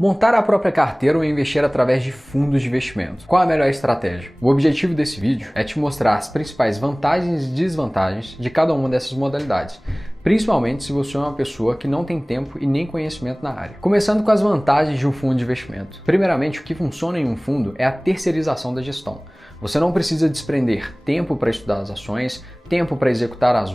Montar a própria carteira ou investir através de fundos de investimento. Qual a melhor estratégia? O objetivo desse vídeo é te mostrar as principais vantagens e desvantagens de cada uma dessas modalidades, principalmente se você é uma pessoa que não tem tempo e nem conhecimento na área. Começando com as vantagens de um fundo de investimento. Primeiramente, o que funciona em um fundo é a terceirização da gestão. Você não precisa desprender tempo para estudar as ações, tempo para executar as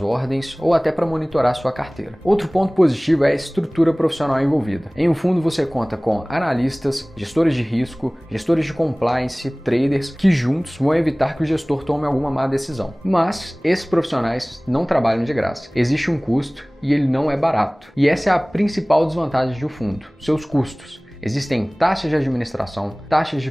ordens ou até para monitorar sua carteira. Outro ponto positivo é a estrutura profissional envolvida. Em um fundo você conta com analistas, gestores de risco, gestores de compliance, traders que juntos vão evitar que o gestor tome alguma má decisão. Mas esses profissionais não trabalham de graça. Existe um custo e ele não é barato. E essa é a principal desvantagem de um fundo, seus custos. Existem taxas de administração, taxas de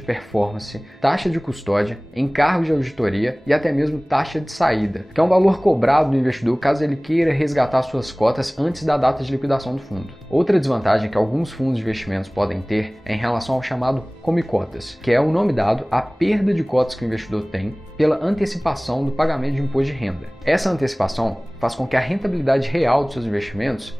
performance, taxa de custódia, encargos de auditoria e até mesmo taxa de saída, que é um valor cobrado do investidor caso ele queira resgatar suas cotas antes da data de liquidação do fundo. Outra desvantagem que alguns fundos de investimentos podem ter é em relação ao chamado come cotas, que é o nome dado à perda de cotas que o investidor tem pela antecipação do pagamento de imposto de renda. Essa antecipação faz com que a rentabilidade real dos seus investimentos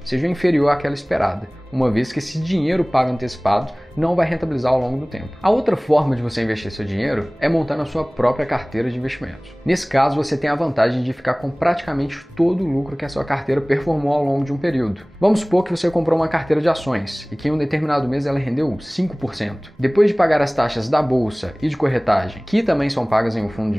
seja inferior àquela esperada, uma vez que esse dinheiro pago antecipado não vai rentabilizar ao longo do tempo. A outra forma de você investir seu dinheiro é montando a sua própria carteira de investimentos. Nesse caso, você tem a vantagem de ficar com praticamente todo o lucro que a sua carteira performou ao longo de um período. Vamos supor que você comprou uma carteira de ações e que em um determinado mês ela rendeu 5%. Depois de pagar as taxas da bolsa e de corretagem, que também são pagas em um fundo de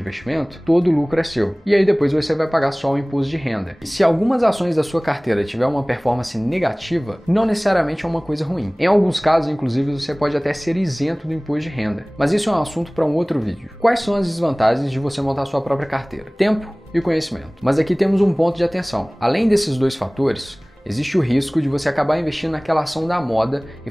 investimento, todo o lucro é seu. E aí depois você vai pagar só o imposto de renda. E se algumas ações da sua carteira tiver uma performance negativa, não necessariamente é uma coisa ruim. Em alguns casos, inclusive, você pode até ser isento do imposto de renda. Mas isso é um assunto para um outro vídeo. Quais são as desvantagens de você montar sua própria carteira? Tempo e conhecimento. Mas aqui temos um ponto de atenção. Além desses dois fatores, existe o risco de você acabar investindo naquela ação da moda e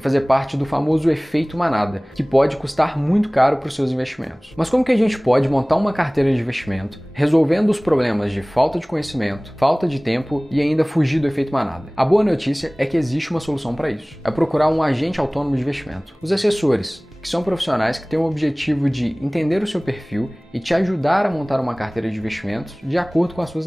fazer parte do famoso efeito manada, que pode custar muito caro para os seus investimentos. Mas como que a gente pode montar uma carteira de investimento resolvendo os problemas de falta de conhecimento, falta de tempo e ainda fugir do efeito manada? A boa notícia é que existe uma solução para isso. É procurar um agente autônomo de investimento. Os assessores, que são profissionais que têm o objetivo de entender o seu perfil e te ajudar a montar uma carteira de investimentos de acordo com as suas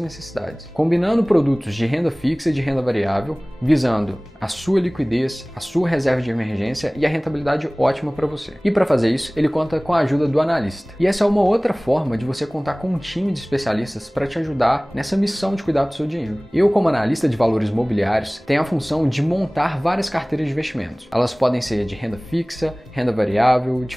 necessidades, combinando produtos de renda fixa e de renda variável, visando a sua liquidez, a sua reserva de emergência e a rentabilidade ótima para você. E para fazer isso, ele conta com a ajuda do analista. E essa é uma outra forma de você contar com um time de especialistas para te ajudar nessa missão de cuidar do seu dinheiro. Eu, como analista de valores mobiliários, tenho a função de montar várias carteiras de investimentos. Elas podem ser de renda fixa, renda variável, de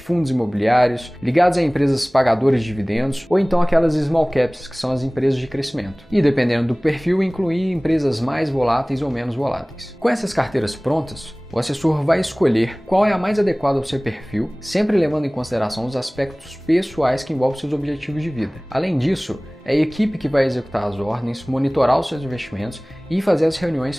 fundos imobiliários, ligados a empresas pagadoras de dividendos ou então aquelas small caps, que são as empresas de crescimento. E dependendo do perfil, incluir empresas mais voláteis ou menos voláteis. Com essas carteiras prontas, o assessor vai escolher qual é a mais adequada ao seu perfil, sempre levando em consideração os aspectos pessoais que envolvem seus objetivos de vida. Além disso, é a equipe que vai executar as ordens, monitorar os seus investimentos e fazer as reuniões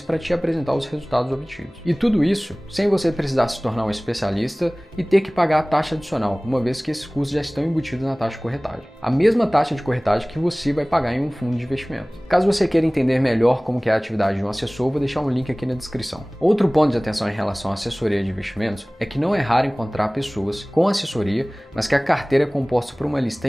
para te apresentar os resultados obtidos. E tudo isso sem você precisar se tornar um especialista e ter que pagar a taxa adicional, uma vez que esses custos já estão embutidos na taxa de corretagem. A mesma taxa de corretagem que você vai pagar em um fundo de investimento. Caso você queira entender melhor como é a atividade de um assessor, vou deixar um link aqui na descrição. Outro ponto de atenção em relação à assessoria de investimentos é que não é raro encontrar pessoas com assessoria, mas que a carteira é composta por uma lista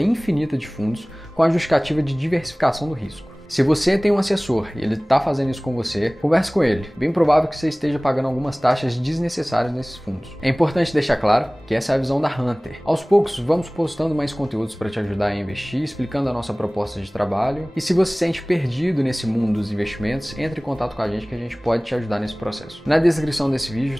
infinita de fundos com a justificativa de diversificação do risco. Se você tem um assessor e ele está fazendo isso com você, converse com ele. Bem provável que você esteja pagando algumas taxas desnecessárias nesses fundos. É importante deixar claro que essa é a visão da Hunter. Aos poucos, vamos postando mais conteúdos para te ajudar a investir, explicando a nossa proposta de trabalho. E se você se sente perdido nesse mundo dos investimentos, entre em contato com a gente que a gente pode te ajudar nesse processo. Na descrição desse vídeo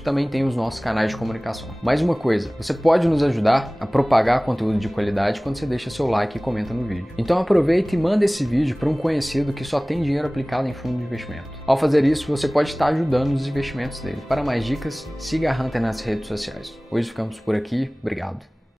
também tem os nossos canais de comunicação. Mais uma coisa, você pode nos ajudar a propagar conteúdo de qualidade quando você deixa seu like e comenta no vídeo. Então aproveita e manda esse vídeo para um conhecido conhecido que só tem dinheiro aplicado em fundo de investimento. Ao fazer isso, você pode estar ajudando os investimentos dele. Para mais dicas, siga a Hunter nas redes sociais. Hoje ficamos por aqui. Obrigado.